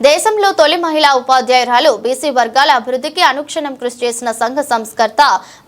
దేశంలో తొలి మహిళా ఉపాధ్యాయురాలు బీసీ వర్గాల అభివృద్ధికి అనుక్షణం కృషి చేసిన సంఘ సంస్కర్త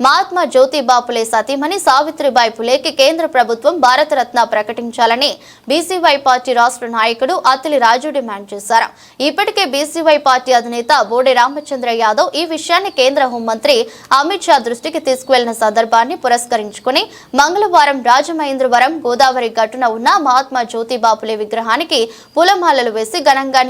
మహాత్మా జ్యోతిబా పులే సతీమణి సావిత్రిబాయి పులేకి కేంద్ర ప్రభుత్వం భారతరత్న ప్రకటించాలని బీసీవై పార్టీ రాష్ట్ర నాయకుడు అతిలి రాజు డిమాండ్ చేశారు. ఇప్పటికే బీసీవై పార్టీ అధినేత బోడే రామచంద్ర యాదవ్ ఈ విషయాన్ని కేంద్ర హోంమంత్రి అమిత్ షా దృష్టికి తీసుకువెళ్ళిన సందర్భాన్ని పురస్కరించుకుని మంగళవారం రాజమహేంద్రవరం గోదావరి గట్టున ఉన్న మహాత్మా జ్యోతిబా పులే విగ్రహానికి పూలమాలలు వేసి ఘనంగా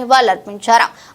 నివాళులర్పించారు.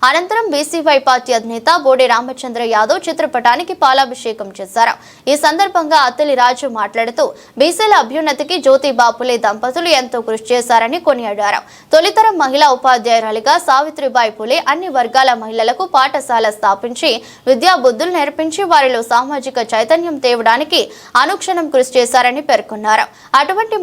అనంతరం బీసీవై పార్టీ అధినేత బోడే రామచంద్ర యాదవ్ చిత్రపటానికి పాలాభిషేకం చేశారు. ఈ సందర్భంగా అత్తలి రాజు మాట్లాడుతూ బీసీల అభ్యున్నతికి జ్యోతి బాపులే దంపతులు ఎంతో కృషి చేశారని కొనియాడారు. తొలితరం మహిళా ఉపాధ్యాయురాలిగా సావిత్రిబాయి పులే అన్ని వర్గాల మహిళలకు పాఠశాల స్థాపించి విద్యా బుద్ధులు నేర్పించి వారిలో సామాజిక చైతన్యం తేవడానికి అనుక్షణం కృషి చేశారని పేర్కొన్నారు. అటువంటి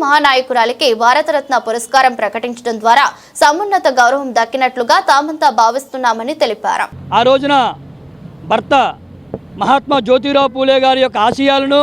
మహానాయకురాలికి భారతరత్న పురస్కారం ప్రకటించడం ద్వారా సమున్నత గౌరవం దక్కినట్లుగా తామంతా భావిస్తున్నామని తెలిపారు. ఆ రోజున భర్త మహాత్మా జ్యోతిరావు పూలే గారి యొక్క ఆశయాలను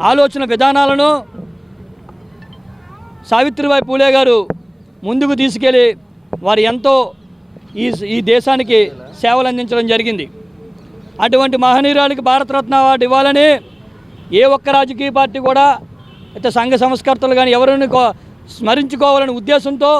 ఆలోచన విధానాలను సావిత్రిబాయి పూలే గారు ముందుకు తీసుకెళ్ళి వారు ఎంతో ఈ ఈ దేశానికి సేవలు అందించడం జరిగింది. అటువంటి మహనీయురానికి భారతరత్న అవార్డు ఇవ్వాలని ఏ ఒక్క రాజకీయ పార్టీ కూడా అయితే సంఘ సంస్కర్తలు కానీ ఎవరిని కో- స్మరించుకోవాలనే ఉద్దేశంతో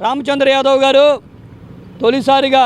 రామచంద్ర యాదవ్ గారు తొలిసారిగా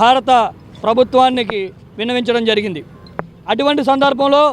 భారత ప్రభుత్వానికి విన్నవించడం జరిగింది. అటువంటి సందర్భంలో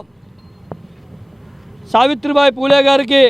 సావిత్రిబాయి పూలే గారికి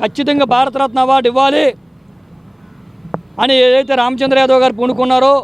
ఖచ్చితంగా భారతరత్న అవార్డు ఇవ్వాలి అని ఏదైతే రామచంద్ర యాదవ్ గారు పూనుకున్నారో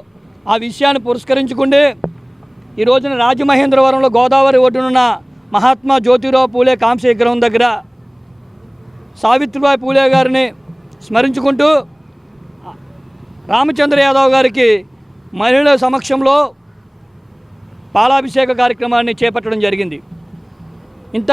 ఆ విషయాన్ని పురస్కరించుకుంటే ఈ రోజున రాజమహేంద్రవరంలో గోదావరి ఒడ్డునున్న మహాత్మా జ్యోతిరావు పూలే కాంస్య విగ్రహం దగ్గర సావిత్రిబాయి పూలే గారిని స్మరించుకుంటూ రామచంద్ర యాదవ్ గారికి మహిళల సమక్షంలో పాలాభిషేక కార్యక్రమాన్ని చేపట్టడం జరిగింది. ఇంత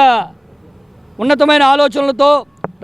ఉన్నతమైన ఆలోచనలతో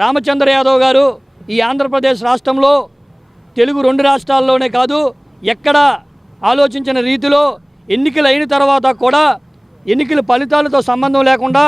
రామచంద్ర యాదవ్ గారు ఈ ఆంధ్రప్రదేశ్ రాష్ట్రంలో తెలుగు రెండు రాష్ట్రాల్లోనే కాదు ఎక్కడ ఆలోచించిన రీతిలో ఎన్నికలు అయిన తర్వాత కూడా ఎన్నికల ఫలితాలతో సంబంధం లేకుండా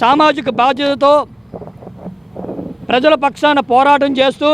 సామాజిక బాధ్యతతో ప్రజల పక్షాన పోరాటం చేస్తూ